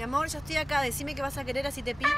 Mi amor, ya estoy acá. Decime qué vas a querer así te pido.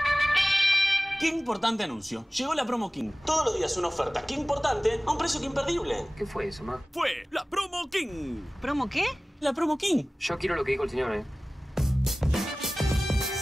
Qué importante anuncio. Llegó la Promo King. Todos los días una oferta. Qué importante a un precio que imperdible. ¿Qué fue eso, ma? Fue la Promo King. ¿Promo qué? La Promo King. Yo quiero lo que dijo el señor, ¿eh?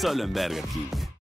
Solo en Burger King.